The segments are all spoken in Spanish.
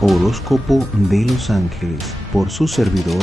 Horóscopo de los Ángeles por su servidor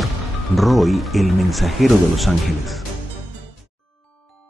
Roy, el mensajero de los ángeles.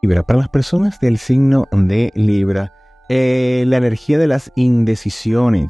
Libra, para las personas del signo de Libra, eh, la energía de las indecisiones,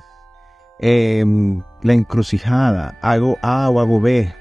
em, la encrucijada, hago A o hago B,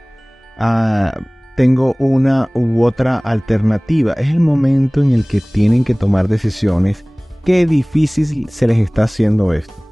ah, tengo una u otra alternativa. Es el momento en el que tienen que tomar decisiones. Qué difícil se les está haciendo esto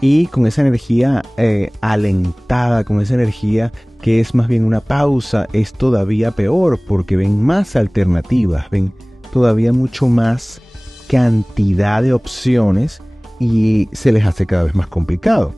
y con esa energía eh, alentada, con esa energía que es más bien una pausa, es todavía peor porque ven más alternativas, ven todavía mucho más cantidad de opciones y se les hace cada vez más complicado.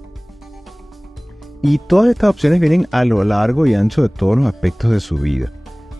Y todas estas opciones vienen a lo largo y ancho de todos los aspectos de su vida.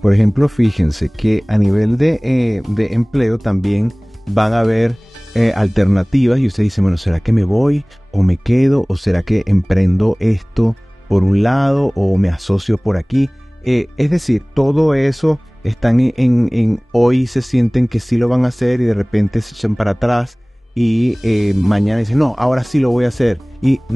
Por ejemplo, fíjense que a nivel de, eh, de empleo también van a haber eh, alternativas y usted dice, bueno, ¿será que me voy o me quedo o será que emprendo esto por un lado o me asocio por aquí? Eh, es decir, todo eso están en, hoy se sienten que sí lo van a hacer y de repente se echan para atrás y eh, mañana dicen, no, ahora sí lo voy a hacer. Y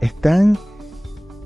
están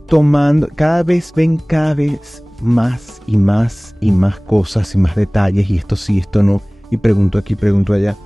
tomando, cada vez ven cada vez más y más y más cosas y más detalles y esto sí, esto no. Y pregunto aquí, pregunto allá.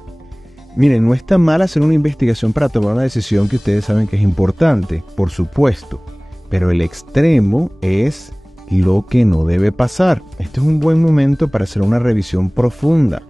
Miren, no está mal hacer una investigación para tomar una decisión que ustedes saben que es importante, por supuesto, pero el extremo es lo que no debe pasar. Este es un buen momento para hacer una revisión profunda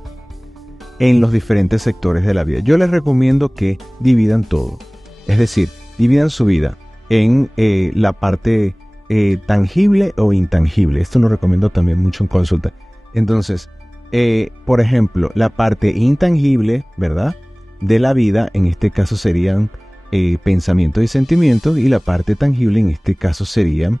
en los diferentes sectores de la vida. Yo les recomiendo que dividan todo, es decir, dividan su vida en eh, la parte eh, tangible o intangible. Esto lo recomiendo también mucho en consulta. Entonces, eh, por ejemplo, la parte intangible, ¿verdad? De la vida, en este caso serían eh, pensamientos y sentimientos, y la parte tangible, en este caso serían,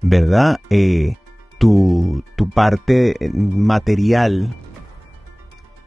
¿verdad? Eh, tu, parte material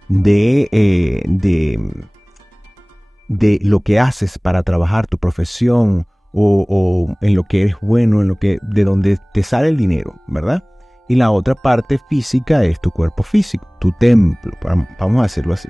de, de, de, lo que haces para trabajar, tu profesión, o, o en lo que eres bueno, en lo que, de donde te sale el dinero, ¿verdad? Y la otra parte física es tu cuerpo físico, tu templo, vamos a hacerlo así.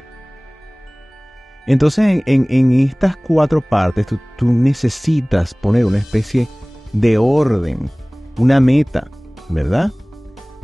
Entonces en, estas cuatro partes tú, necesitas poner una especie de orden, una meta, ¿verdad?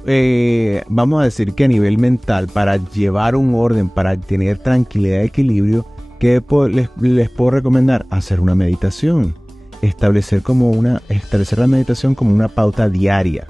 Eh, vamos a decir que a nivel mental, para llevar un orden, para tener tranquilidad y equilibrio, ¿qué les, les puedo recomendar? Hacer una meditación. Establecer, como una, establecer la meditación como una pauta diaria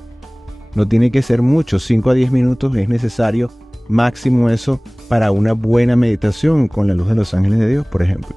no tiene que ser mucho, 5 a 10 minutos es necesario, máximo eso, para una buena meditación con la luz de los ángeles de Dios, por ejemplo.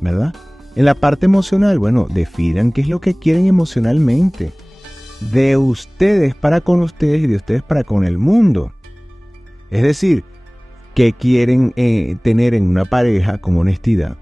¿Verdad? En la parte emocional, bueno, definan qué es lo que quieren emocionalmente. De ustedes para con ustedes y de ustedes para con el mundo. Es decir, qué quieren eh, tener en una pareja con honestidad.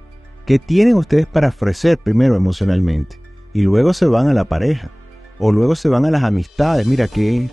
¿Qué tienen ustedes para ofrecer primero emocionalmente? Y luego se van a la pareja. O luego se van a las amistades. Mira, que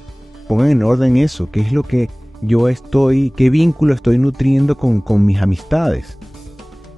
pongan en orden eso. ¿Qué es lo que yo estoy, qué vínculo estoy nutriendo con, mis amistades?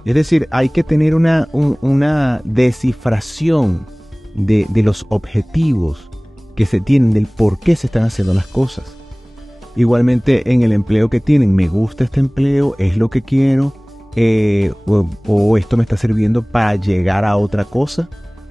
Es decir, hay que tener una, una descifración de, los objetivos que se tienen, del por qué se están haciendo las cosas. Igualmente en el empleo que tienen, me gusta este empleo, es lo que quiero, eh, o, esto me está sirviendo para llegar a otra cosa,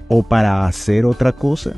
o para hacer otra cosa.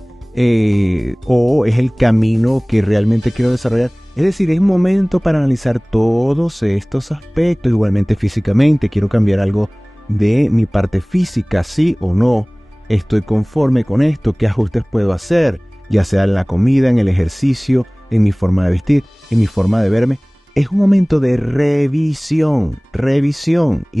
Eh, o es el camino que realmente quiero desarrollar. Es decir, es momento para analizar todos estos aspectos, igualmente físicamente. Quiero cambiar algo de mi parte física, sí o no. Estoy conforme con esto, qué ajustes puedo hacer, ya sea en la comida, en el ejercicio, en mi forma de vestir, en mi forma de verme. Es un momento de revisión, revisión. Y,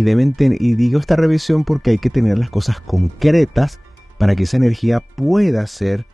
y digo esta revisión porque hay que tener las cosas concretas para que esa energía pueda ser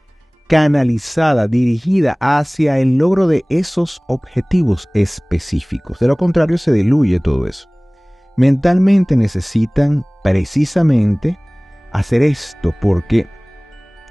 canalizada, dirigida hacia el logro de esos objetivos específicos. De lo contrario, se diluye todo eso. Mentalmente necesitan precisamente hacer esto porque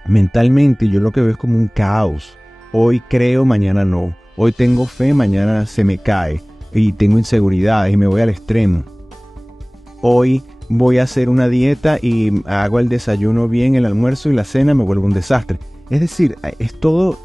mentalmente yo lo que veo es como un caos. Hoy creo, mañana no. Hoy tengo fe, mañana se me cae. Y tengo inseguridad y me voy al extremo. Hoy voy a hacer una dieta y hago el desayuno bien, el almuerzo y la cena me vuelvo un desastre. Es decir, es todo,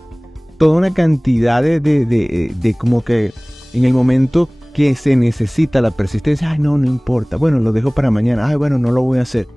toda una cantidad de, de, como que en el momento que se necesita la persistencia, ay no, no importa, bueno, lo dejo para mañana, ay bueno, no lo voy a hacer.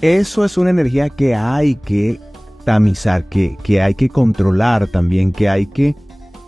eso es una energía que hay que tamizar, que, que hay que controlar también, que hay que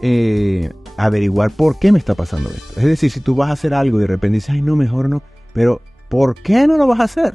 eh, averiguar por qué me está pasando esto. Es decir, si tú vas a hacer algo y de repente dices, ay, no, mejor no, pero ¿por qué no lo vas a hacer?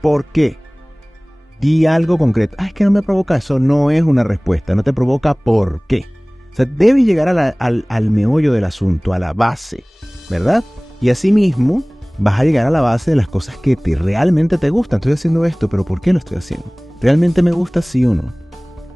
¿Por qué? Di algo concreto. Ah, es que no me provoca eso. No es una respuesta. No te provoca por qué. O sea, debe llegar al, al, meollo del asunto, a la base, ¿verdad? Y asimismo, vas a llegar a la base de las cosas que te, realmente te gustan. Estoy haciendo esto, pero ¿por qué lo estoy haciendo? ¿Realmente me gusta sí o no?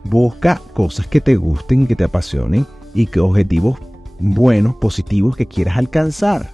Busca cosas que te gusten que te apasionen y que objetivos buenos, positivos que quieras alcanzar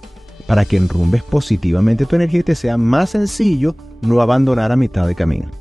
para que enrumbes positivamente tu energía y te sea más sencillo no abandonar a mitad de camino.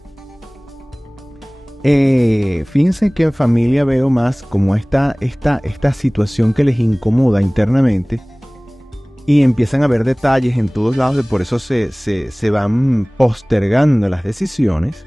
Eh, fíjense que en familia veo más como esta, esta, esta situación que les incomoda internamente y empiezan a ver detalles en todos lados, y por eso se, se, van postergando las decisiones.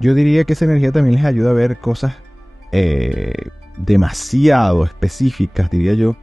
Yo diría que esa energía también les ayuda a ver cosas eh, demasiado específicas, diría yo,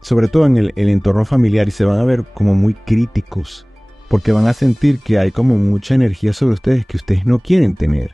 sobre todo en el, entorno familiar, y se van a ver como muy críticos, porque van a sentir que hay como mucha energía sobre ustedes que ustedes no quieren tener.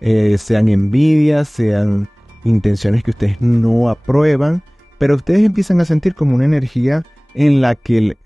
Eh, sean envidias, sean intenciones que ustedes no aprueban, pero ustedes empiezan a sentir como una energía en la que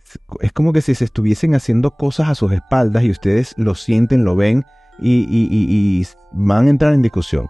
es como que si se estuviesen haciendo cosas a sus espaldas y ustedes lo sienten, lo ven y, y van a entrar en discusión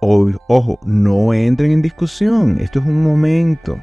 ojo, no entren en discusión. Esto es un momento,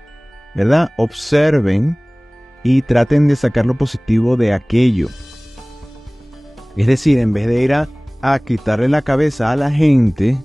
¿verdad? Observen y traten de sacar lo positivo de aquello. Es decir, en vez de ir a, quitarle la cabeza a la gente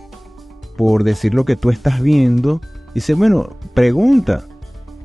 por decir lo que tú estás viendo, dice, bueno, pregunta.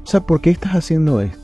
O sea, ¿por qué estás haciendo esto?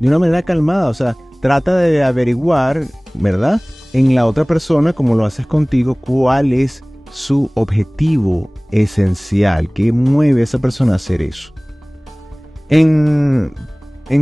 De una manera calmada, o sea, trata de averiguar, ¿verdad? En la otra persona, como lo haces contigo, cuál es su objetivo esencial, que mueve a esa persona a hacer eso. En,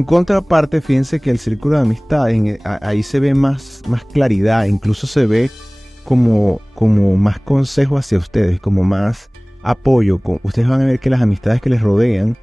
contraparte, fíjense que el círculo de amistad, ahí se ve más, más claridad, incluso se ve como, como más consejo hacia ustedes, como más apoyo. Ustedes van a ver que las amistades que les rodean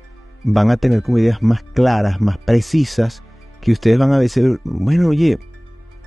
van a tener como ideas más claras, más precisas, que ustedes van a decir, bueno, oye,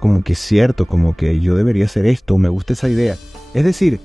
como que es cierto, como que yo debería hacer esto, me gusta esa idea. Es decir,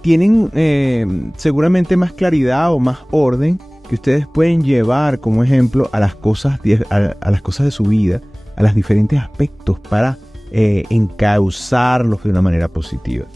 tienen eh, seguramente más claridad o más orden que ustedes pueden llevar como ejemplo a las cosas, a, las cosas de su vida, a los diferentes aspectos para eh, encauzarlos de una manera positiva.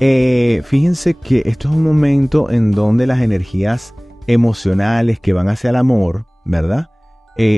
Eh, fíjense que esto es un momento en donde las energías emocionales que van hacia el amor, ¿verdad?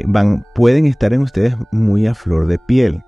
van, pueden estar en ustedes muy a flor de piel.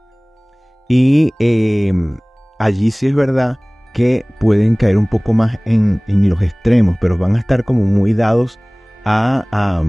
Y allí sí es verdad que pueden caer un poco más en, los extremos, pero van a estar como muy dados a,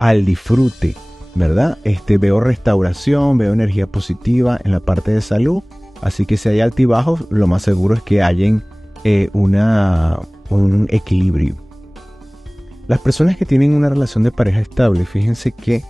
al disfrute, ¿verdad? Este, veo restauración, veo energía positiva en la parte de salud, así que si hay altibajos, lo más seguro es que hayan eh, una, un equilibrio. Las personas que tienen una relación de pareja estable, fíjense que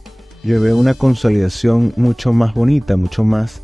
yo veo una consolidación mucho más bonita, mucho más,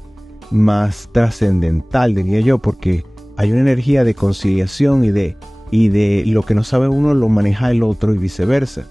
más trascendental, diría yo, porque hay una energía de conciliación y de, y de lo que no sabe uno lo maneja el otro y viceversa.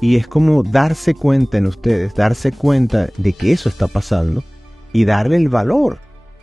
Y es como darse cuenta en ustedes, darse cuenta de que eso está pasando y darle el valor.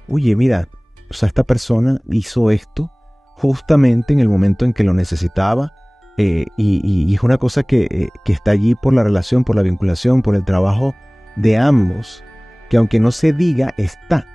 Oye, mira, o sea, esta persona hizo esto justamente en el momento en que lo necesitaba eh, y, es una cosa que, eh, que está allí por la relación, por la vinculación, por el trabajo de ambos, que aunque no se diga, está.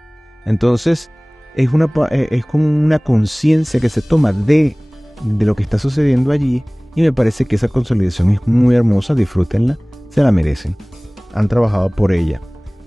Entonces, es, una, eh, es como una conciencia que se toma de, de lo que está sucediendo allí y me parece que esa consolidación es muy hermosa, disfrútenla, se la merecen, han trabajado por ella.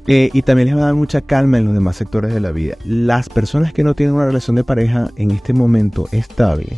Eh, y también les va a dar mucha calma en los demás sectores de la vida. Las personas que no tienen una relación de pareja en este momento estable,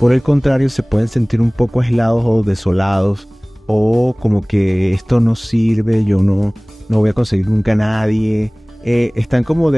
por el contrario, se pueden sentir un poco aislados o desolados o como que esto no sirve, yo no, no voy a conseguir nunca a nadie, eh, están como,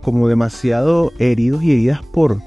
como demasiado heridos y heridas por,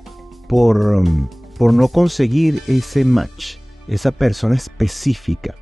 por, um, por no conseguir ese match, esa persona específica.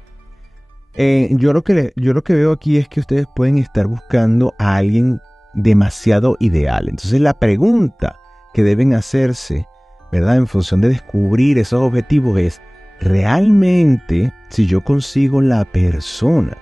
Eh, yo, lo que yo lo que veo aquí es que ustedes pueden estar buscando a alguien demasiado ideal. Entonces la pregunta que deben hacerse, ¿verdad? En función de descubrir esos objetivos es, ¿realmente si yo consigo la persona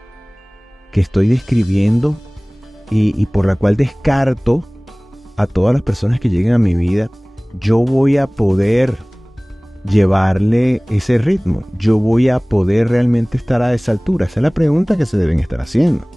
que estoy describiendo y, por la cual descarto a todas las personas que lleguen a mi vida, yo voy a poder llevarle ese ritmo? ¿Yo voy a poder realmente estar a esa altura? Esa es la pregunta que se deben estar haciendo.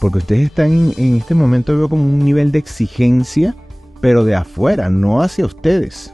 Porque ustedes están en, este momento, veo como un nivel de exigencia, pero de afuera, no hacia ustedes.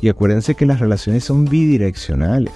Y acuérdense que las relaciones son bidireccionales.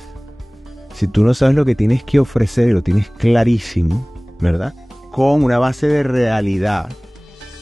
Si tú no sabes lo que tienes que ofrecer y lo tienes clarísimo, ¿verdad? Con una base de realidad.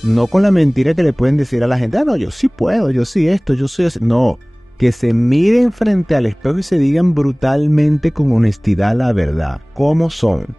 No con la mentira que le pueden decir a la gente, ah, no, yo sí puedo, yo sí esto, yo soy así. No, que se miren frente al espejo y se digan brutalmente con honestidad la verdad, cómo son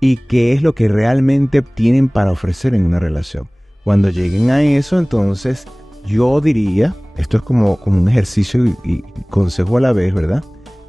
y qué es lo que realmente tienen para ofrecer en una relación. Cuando lleguen a eso, entonces yo diría, esto es como, como un ejercicio y, consejo a la vez, ¿verdad?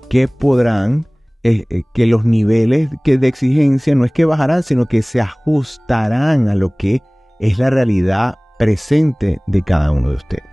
Que podrán, eh, eh, que los niveles que de exigencia no es que bajarán, sino que se ajustarán a lo que es la realidad presente de cada uno de ustedes.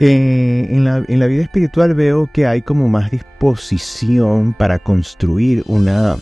Eh, en, la, vida espiritual veo que hay como más disposición para construir una,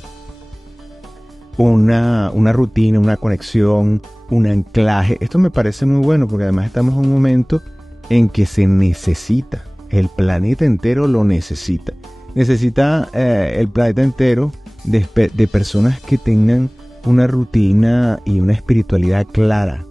una, una rutina, una conexión, un anclaje. Esto me parece muy bueno porque además estamos en un momento en que se necesita. El planeta entero lo necesita. Necesita eh, el planeta entero de, personas que tengan una rutina y una espiritualidad clara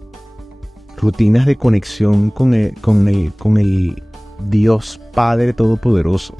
rutinas de conexión con el, con el, con el Dios Padre Todopoderoso.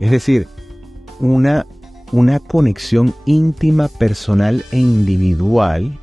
Es decir, una, una conexión íntima, personal e individual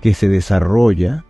que se desarrolla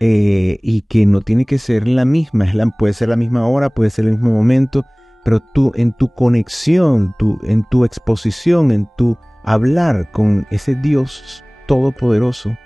eh, y que no tiene que ser la misma, es la, puede ser la misma hora, puede ser el mismo momento, pero tú en tu conexión, tu, en tu exposición, en tu hablar con ese Dios todopoderoso,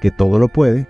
que todo lo puede,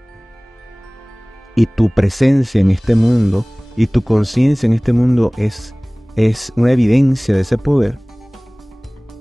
y tu presencia en este mundo y tu conciencia en este mundo es, es una evidencia de ese poder,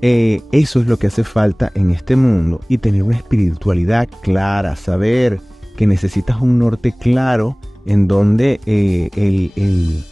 eh, eso es lo que hace falta en este mundo y tener una espiritualidad clara, saber que necesitas un norte claro en donde eh, el,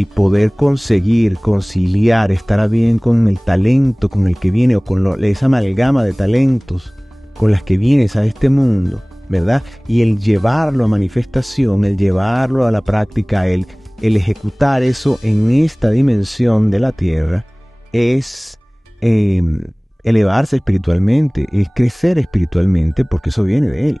poder conseguir, conciliar, estar bien con el talento con el que viene o con esa amalgama de talentos con las que vienes a este mundo, ¿verdad? Y el llevarlo a manifestación, el llevarlo a la práctica, el, el ejecutar eso en esta dimensión de la tierra, es em, elevarse espiritualmente, es crecer espiritualmente, porque eso viene de él.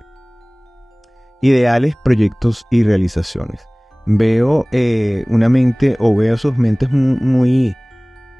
Ideales, proyectos y realizaciones. Veo eh, una mente o veo sus mentes muy,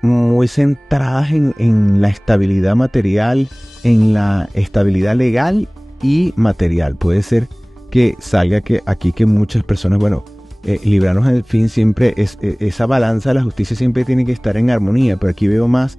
muy centradas en, en, la estabilidad material, en la estabilidad legal y material. Puede ser que salga que aquí que muchas personas, bueno, eh, librarnos al fin siempre es eh, esa balanza la justicia siempre tiene que estar en armonía, pero aquí veo más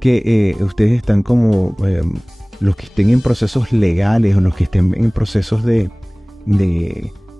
que eh, ustedes están como em, los que estén en procesos legales o los que estén en procesos de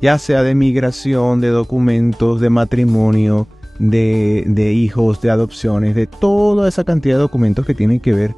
ya sea de migración, de documentos, de matrimonio, de, hijos, de adopciones, de toda esa cantidad de documentos que tienen que ver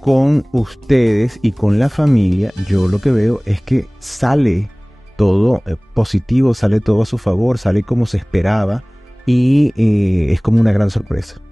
con ustedes y con la familia, yo lo que veo es que sale todo eh, positivo, sale todo a su favor, sale como se esperaba y eh, es como una gran sorpresa.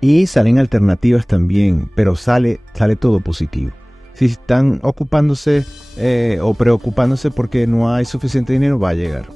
Y salen alternativas también, pero sale, sale todo positivo. Si están ocupándose eh, o preocupándose porque no hay suficiente dinero, va a llegar.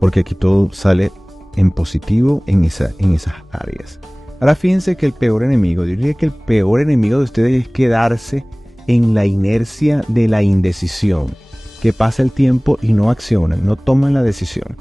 Porque aquí todo sale en positivo en, esa, en esas áreas. Ahora fíjense que el peor enemigo, diría que el peor enemigo de ustedes es quedarse en la inercia de la indecisión, que pasa el tiempo y no accionan, no toman la decisión.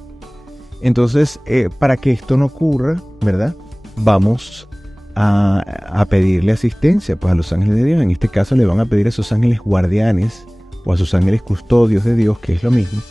Entonces, eh, para que esto no ocurra, ¿verdad? Vamos a, pedirle asistencia pues, a los ángeles de Dios. En este caso le van a pedir a esos ángeles guardianes o a sus ángeles custodios de Dios, que es lo mismo,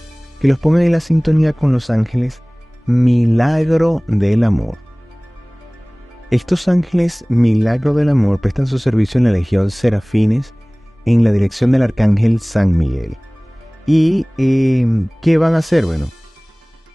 que los pongan en la sintonía con los ángeles milagro del amor. Estos ángeles milagro del amor prestan su servicio en la Legión Serafines en la dirección del Arcángel San Miguel. ¿Y em, qué van a hacer? Bueno,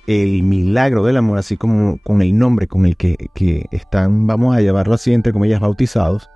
el milagro del amor, así como con el nombre con el que, que están, vamos a llevarlo así, entre comillas, bautizados,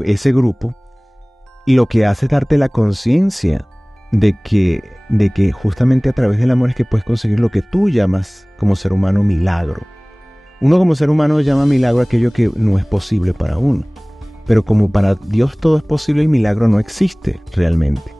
ese grupo, lo que hace es darte la conciencia de que, de que justamente a través del amor es que puedes conseguir lo que tú llamas como ser humano milagro. Uno como ser humano llama milagro aquello que no es posible para uno. Pero como para Dios todo es posible, el milagro no existe realmente.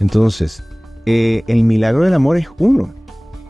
Entonces, eh, el milagro del amor es uno.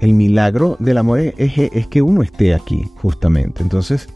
El milagro del amor es, es, que uno esté aquí, justamente. Entonces,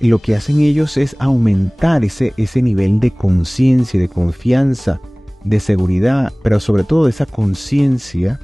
lo que hacen ellos es aumentar ese, nivel de conciencia, de confianza, de seguridad, pero sobre todo de esa conciencia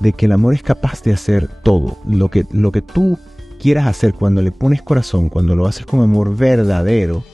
de que el amor es capaz de hacer todo. Lo que, lo que tú quieras hacer cuando le pones corazón, cuando lo haces con amor verdadero,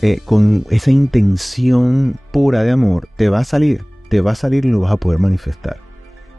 eh, con esa intención pura de amor, te va a salir, te va a salir y lo vas a poder manifestar.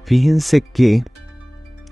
Fíjense que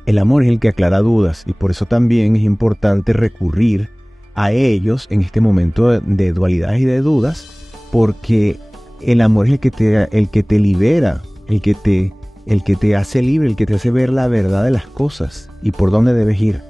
el amor es el que aclara dudas y por eso también es importante recurrir a ellos en este momento de, dualidades y de dudas, porque el amor es el que te, el que te libera, el que te, el que te hace libre, el que te hace ver la verdad de las cosas y por dónde debes ir.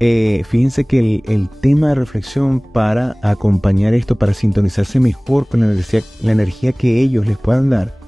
Eh, fíjense que el, tema de reflexión para acompañar esto, para sintonizarse mejor con la energía, la energía que ellos les puedan dar,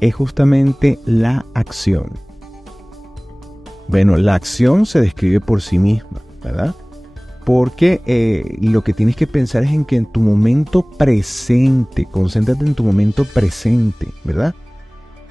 es justamente la acción. Bueno, la acción se describe por sí misma, ¿verdad? Porque eh, lo que tienes que pensar es en que en tu momento presente, concéntrate en tu momento presente, ¿verdad?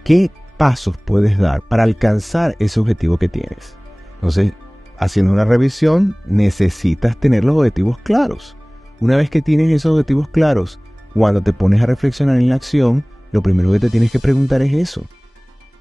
¿Qué pasos puedes dar para alcanzar ese objetivo que tienes? Entonces, haciendo una revisión, necesitas tener los objetivos claros. Una vez que tienes esos objetivos claros, cuando te pones a reflexionar en la acción, lo primero que te tienes que preguntar es eso.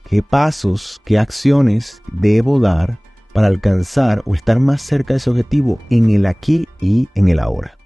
¿Qué pasos, qué acciones debo dar para alcanzar o estar más cerca de ese objetivo en el aquí y en el ahora?